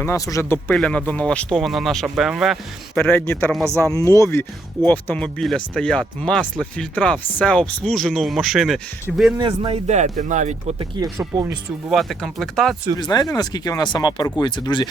У нас вже допилена доналаштована наша BMW. Передні тормоза нові у автомобіля стоять. Масло, фільтра, все обслужено у машини. Ви не знайдете навіть по такій, якщо повністю вбивати комплектацію. Знаєте наскільки вона сама паркується, друзі?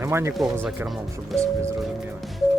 Нема нікого за кермом, щоб ви собі зрозуміли.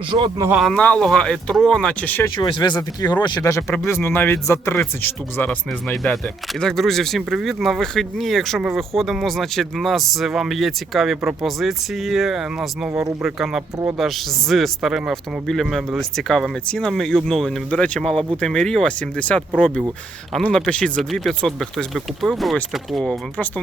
Жодного аналога, етрона чи ще чогось ви за такі гроші, навіть приблизно навіть за 30 штук зараз не знайдете. І так, друзі, всім привіт. На вихідні, якщо ми виходимо, значить у нас вам є цікаві пропозиції. У нас нова рубрика на продаж з старими автомобілями, з цікавими цінами і обновленням. До речі, мала бути Меріва 70 пробігу. А ну напишіть за 2500 би хтось би купив би ось таку. Просто у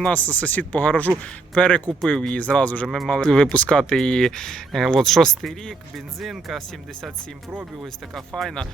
нас сусід по гаражу перекупив її зразу ж. Ми мали випускати її е, от шостий рік, бензинка, 77 пробіг, ось така файна.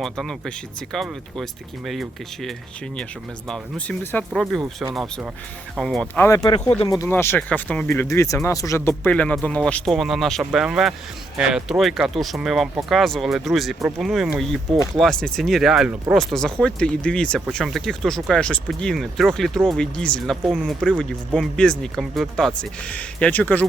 От, а ну пишіть, цікаві від когось такі мерівки чи, чи ні, щоб ми знали. Ну 70 пробігу всього-навсього. От. Але переходимо до наших автомобілів. Дивіться, в нас вже допилена, доналаштована наша BMW. Е, тройка, ту, що ми вам показували. Друзі, пропонуємо її по класній ціні. Реально, просто заходьте і дивіться, причому такі, хто шукає щось подібне, трьохлітровий дізель на повному приводі в бомбезній комплектації. Я що кажу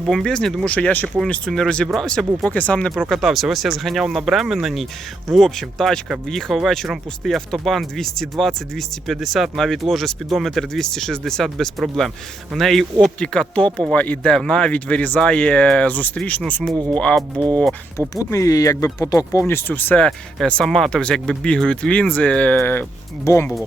бомбезні, тому що я ще повністю не розібрався, був, поки сам не прокатався. Ось я зганяв на Бремен на ній. В общем, тачка, їхав вечором пустий автобан 220-250, навіть ложе спідометр 260 без проблем. В неї оптика топова іде, навіть вирізає зустрічну смугу або попутний якби, поток повністю все е, сама, тобто якби бігають лінзи. е, Бомбово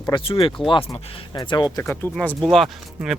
працює класно. е, Ця оптика. Тут у нас була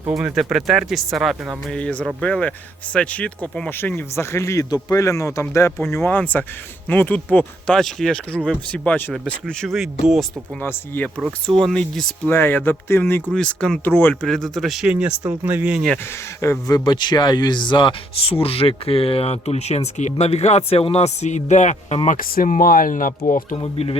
помните притертість царапіна, ми її зробили. Все чітко по машині взагалі допилено, там де по нюансах. Ну тут по тачці, я ж кажу, ви всі бачили, безключовий доступ у нас є, проекційний дисплей, адаптивний круїз-контроль, предотвращення столкновення. Е, Вибачаюсь за суржик е, тульчинський. Навігація у нас йде максимальна по автомобілю.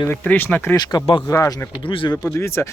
Електрична кришка багажнику. Друзі, ви подивіться.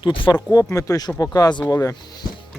Тут фаркоп, ми той, що показували.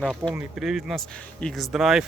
На повний привід у нас X-Drive.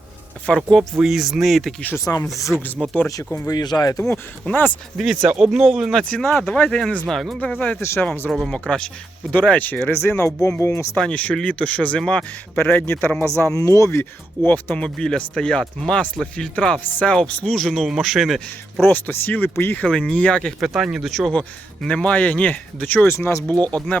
Фаркоп виїзний, такий, що сам жук з моторчиком виїжджає. Тому у нас, дивіться, обновлена ціна. Давайте я не знаю. Ну давайте ще вам зробимо краще. До речі, резина в бомбовому стані, що літо, що зима. Передні тормоза нові у автомобіля стоять. Масло, фільтра, все обслужено у машини. Просто сіли, поїхали, ніяких питань ні до чого немає. Ні, до чогось у нас було одне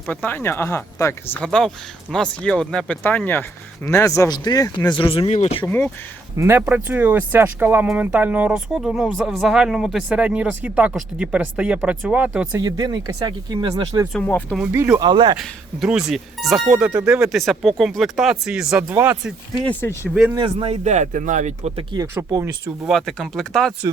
питання. Ага, так, згадав, у нас є одне питання. Не завжди, не зрозуміло чому. Не працює ось ця шкала моментального розходу. Ну, в за- загальному той середній розхід також тоді перестає працювати. Оце єдиний косяк, який ми знайшли в цьому автомобілю. Але, друзі, заходите, дивитеся по комплектації за 20 тисяч ви не знайдете навіть по такій, якщо повністю вбивати комплектацію,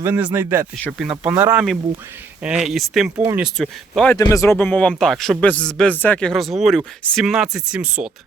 ви не знайдете, щоб і на панорамі був, е, і з тим повністю. Давайте ми зробимо вам так, щоб без, без всяких розговорів 17 700.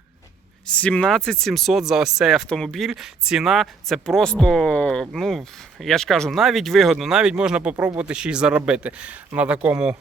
17 700 за ось цей автомобіль. Ціна це просто, ну я ж кажу, навіть вигодно, навіть можна попробувати ще й заробити на такому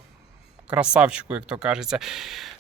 красавчику, як то кажеться.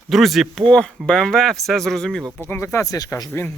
Друзі, по BMW все зрозуміло. По комплектації я ж кажу, він,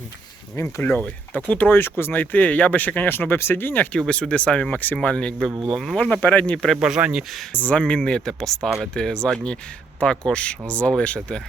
він кльовий. Таку троєчку знайти. Я би ще, звісно, б сидіння хотів би сюди самі максимальні, якби було. Ну, можна передні при бажанні замінити, поставити, задні також залишити.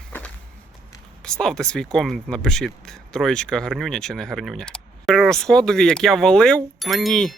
Поставте свій комент, напишіть, троєчка гарнюня чи не гарнюня. При розходові, як я валив ній,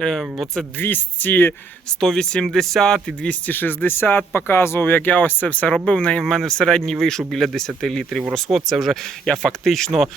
е, оце 200, 180 і 260 показував, як я ось це все робив. В мене в середній вийшов біля 10 літрів розход. Це вже я фактично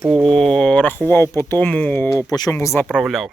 порахував по тому, по чому заправляв.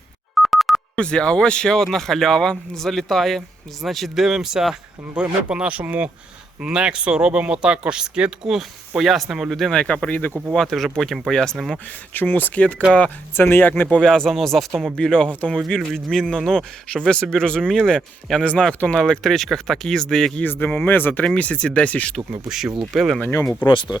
Друзі, а ось ще одна халява залітає. Значить, дивимося, ми по нашому Nexo робимо також скидку. Пояснимо людина, яка приїде купувати, вже потім пояснимо, чому скидка. Це ніяк не пов'язано з автомобілем. Автомобіль відмінно. Ну, щоб ви собі розуміли, я не знаю, хто на електричках так їздить, як їздимо ми. За три місяці 10 штук ми пущі влупили на ньому просто.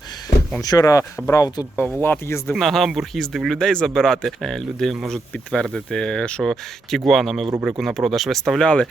Вон вчора брав тут Влад, їздив на Гамбург, їздив людей забирати. Е, Люди можуть підтвердити, що тігуанами в рубрику на продаж виставляли.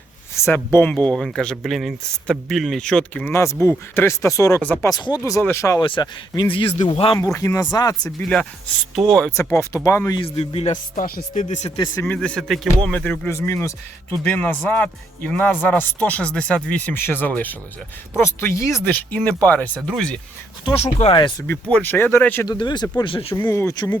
Все бомбово. Він каже, блін, він стабільний, чіткий. У нас був 340 запас ходу залишалося. Він з'їздив в Гамбург і назад. Це біля 100, це по автобану їздив біля 160-70 кілометрів плюс-мінус туди назад. І в нас зараз 168 ще залишилося. Просто їздиш і не паришся. Друзі, хто шукає собі Польща? Я, до речі, додивився Польща. Чому, чому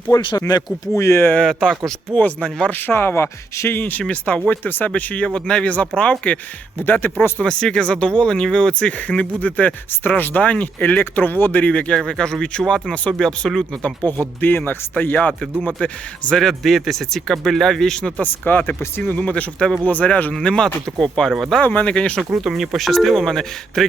Польща не купує також Познань, Варшава, ще інші міста? Вводьте в себе, чи є водневі заправки. Будете просто настільки задоволені, ви оцих не будете страждань електроводерів, як я кажу, відчувати на собі абсолютно там по годинах, стояти, думати, зарядитися, ці кабеля вічно таскати, постійно думати, що в тебе було заряджено. Нема тут такого парива. Да, в мене, звісно, круто, мені пощастило. У мене 3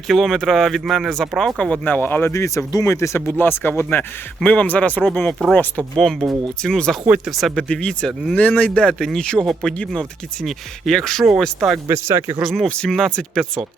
кілометри від мене заправка воднева, але дивіться, вдумайтеся, будь ласка, в одне. Ми вам зараз робимо просто бомбову ціну. Заходьте в себе, дивіться, не знайдете нічого подібного в такій ціні. І якщо ось так без всяких розмов 17500.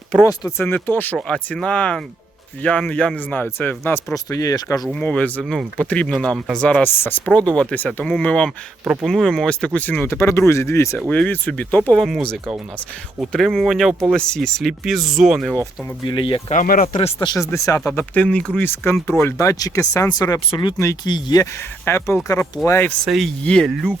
Просто це не то, що, а ціна. Я, я не знаю, це в нас просто є, я ж кажу, умови. Ну, потрібно нам зараз спродуватися, тому ми вам пропонуємо ось таку ціну. Тепер, друзі, дивіться, уявіть собі, топова музика у нас, утримування в полосі, сліпі зони в автомобілі є, камера 360, адаптивний круїз-контроль, датчики, сенсори абсолютно які є. Apple CarPlay, все є, люк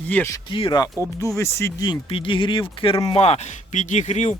є, шкіра, обдуви сидінь, підігрів керма, підігрів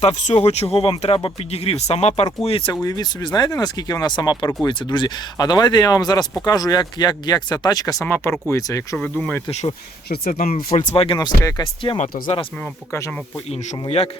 та всього, чого вам треба, підігрів. Сама паркується, уявіть собі, знаєте наскільки вона сама паркується, друзі? А давайте я вам зараз покажу, як, як, як ця тачка сама паркується. Якщо ви думаєте, що, що це там Volkswagenівська якась тема, то зараз ми вам покажемо по-іншому, як,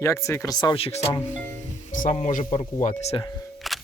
як цей красавчик сам, сам може паркуватися.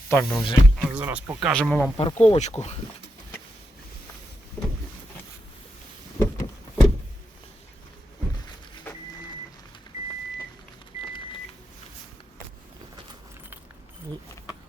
Так, друзі, зараз покажемо вам парковочку.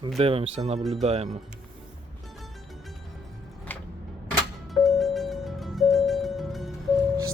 Дивимося, наблюдаємо.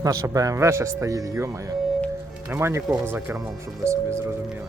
Наша BMW ще стоїть, йомаю. Нема нікого за кермом, щоб ви собі зрозуміли.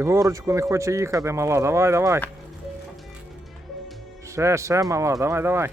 Під не хоче їхати, мала. Давай, давай. Ще, ще мала, давай, давай.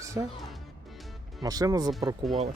Все. Машину запаркували.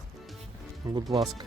Будь ласка.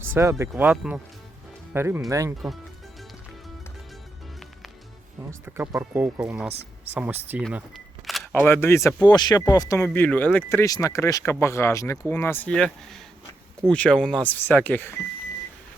Все адекватно, рівненько. Ось така парковка у нас самостійна. Але дивіться, по ще по автомобілю. Електрична кришка багажнику у нас є. Куча у нас всяких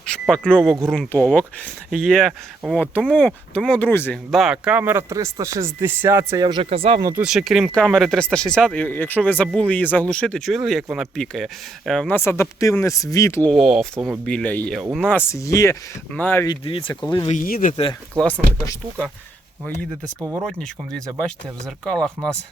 шпакльовок, ґрунтовок є. От, тому, тому, друзі, да, камера 360, це я вже казав. Ну тут ще крім камери 360, якщо ви забули її заглушити, чуєте, як вона пікає? Е, У нас адаптивне світло автомобіля є. У нас є навіть, дивіться, коли ви їдете, класна така штука. Ви їдете з поворотничком, дивіться, бачите, в зеркалах у нас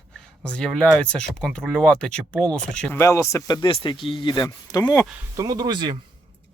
з'являються, щоб контролювати чи полосу, чи велосипедист, який їде. Тому, тому друзі,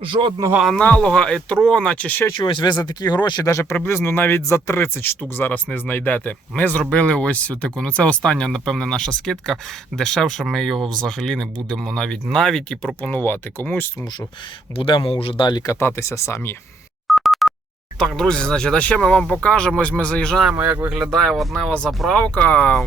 жодного аналога, етрона чи ще чогось ви за такі гроші, навіть приблизно навіть за 30 штук зараз не знайдете. Ми зробили ось таку. Ну це остання, напевне, наша скидка. Дешевше ми його взагалі не будемо навіть навіть і пропонувати комусь, тому що будемо вже далі кататися самі. Так, друзі, значить, а ще ми вам покажемо. Ось ми заїжджаємо, як виглядає воднева заправка.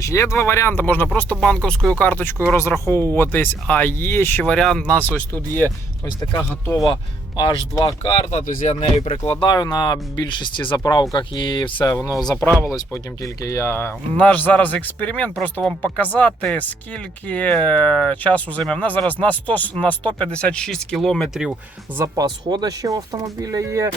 Є два варіанти. Можна просто банковською карточкою розраховуватись, а є ще варіант. У нас ось тут є ось така готова H2 карта. Тобто я нею прикладаю на більшості заправках і все, воно заправилось. Потім тільки я. Наш зараз експеримент, просто вам показати, скільки е, часу займе. У нас зараз на 100, на 156 кілометрів запас хода ще в автомобіля є.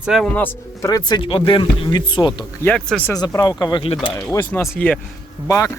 Це у нас 31%. Як це все заправка виглядає? Ось у нас є бак.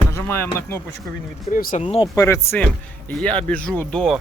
Нажимаємо на кнопочку, він відкрився. Но перед цим я біжу до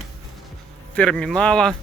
термінала.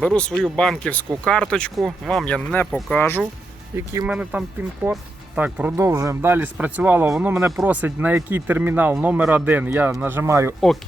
Беру свою банківську карточку, вам я не покажу, який в мене там пін-код. Так, продовжуємо. Далі спрацювало. Воно мене просить на який термінал номер один. Я нажимаю ОК.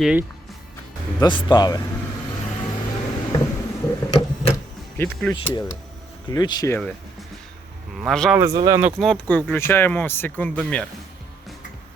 Достали. Підключили. Включили. Нажали зелену кнопку і включаємо секундомір.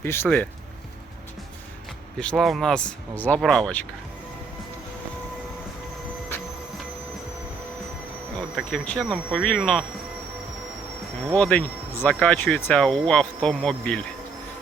Пішли. Пішла у нас заправочка. От таким чином повільно водень закачується у автомобіль.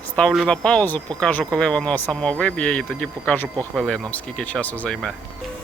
Ставлю на паузу, покажу, коли воно само виб'є, і тоді покажу по хвилинам, скільки часу займе.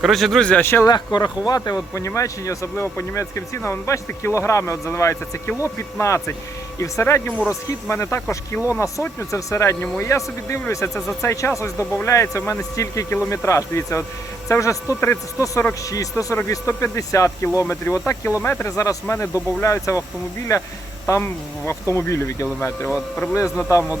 Коротше, друзі, а ще легко рахувати от по Німеччині, особливо по німецьким цінам. Бачите, кілограми от заливається, це кіло 15. І в середньому розхід в мене також кіло на сотню, це в середньому. І я собі дивлюся, це за цей час ось додається в мене стільки кілометраж. Дивіться, от це вже 130, 146, 142, 150 кілометрів. Отак кілометри зараз в мене додаються в автомобіля. Там в автомобілеві кілометри. От приблизно там от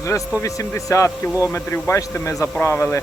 вже 180 кілометрів. Бачите, ми заправили.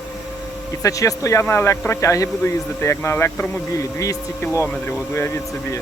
І це чисто я на електротягі буду їздити, як на електромобілі. 200 кілометрів, от уявіть собі.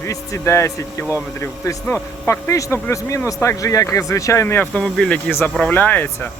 210 кілометрів. Тобто, ну, фактично плюс-мінус так же, як звичайний автомобіль, який заправляється.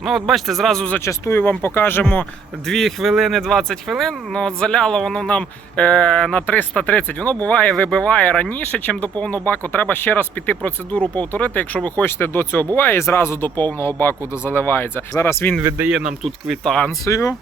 Ну, от бачите, зразу зачастую вам покажемо 2 хвилини 20 хвилин. Ну, заляло воно нам е, на 330. Воно буває, вибиває раніше, ніж до повного баку. Треба ще раз піти процедуру повторити, якщо ви хочете до цього. Буває і зразу до повного баку дозаливається. Зараз він віддає нам тут квитанцію,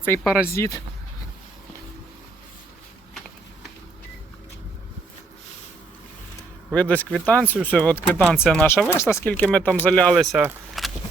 цей паразит. Видасть квитанцію, все, от квитанція наша вийшла, скільки ми там залялися.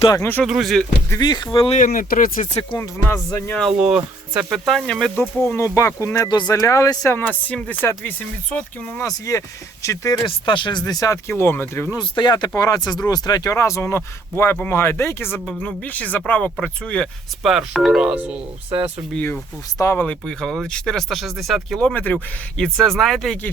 Так, ну що, друзі, 2 хвилини 30 секунд в нас зайняло це питання. Ми до повного баку не дозалялися. У нас 78%, ну, у нас є 460 кілометрів. Ну, стояти, погратися з другого, з третього разу, воно буває допомагає. Деякі ну, більшість заправок працює з першого разу. Все собі вставили і поїхали. Але 460 кілометрів. І це знаєте, які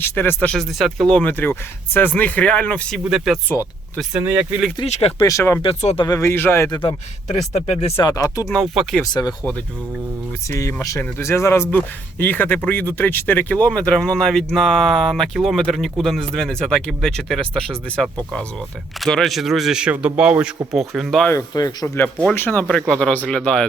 460 кілометрів? Це з них реально всі буде 500. Тобто це не як в електричках пише вам 500, а ви виїжджаєте там 350, а тут навпаки все виходить в цієї машини. Тобто я зараз буду їхати, проїду 3-4 кілометри, воно навіть на, на кілометр нікуди не здвинеться, так і буде 460 показувати. До речі, друзі, ще в добавочку по Hyundai, хто якщо для Польщі, наприклад, розглядає,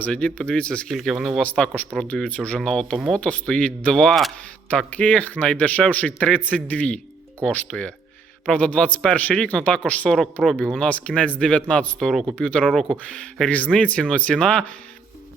зайдіть, подивіться, скільки вони у вас також продаються вже на Отомото. Стоїть два таких, найдешевший 32 коштує. Правда, 21 рік, ну також 40 пробіг. У нас кінець 19-го року, півтора року різниці, але ціна.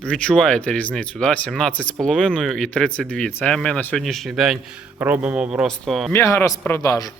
Відчуваєте різницю, да? 17,5 і 32. Це ми на сьогоднішній день робимо просто мега розпродажу.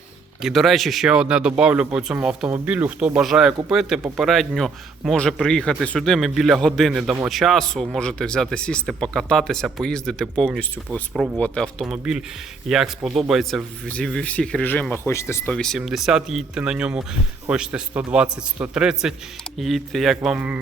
І, до речі, ще одне добавлю по цьому автомобілю. Хто бажає купити, попередньо може приїхати сюди. Ми біля години дамо часу. Можете взяти сісти, покататися, поїздити повністю, спробувати автомобіль. Як сподобається в всіх режимах. Хочете 180, їдьте на ньому, хочете 120, 130, їдьте, як вам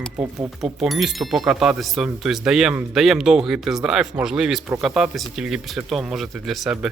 по, місту покататися. Тобто даємо даєм довгий тест-драйв, можливість прокататися, тільки після того можете для себе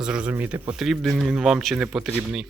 зрозуміти, потрібен він вам чи не потрібний.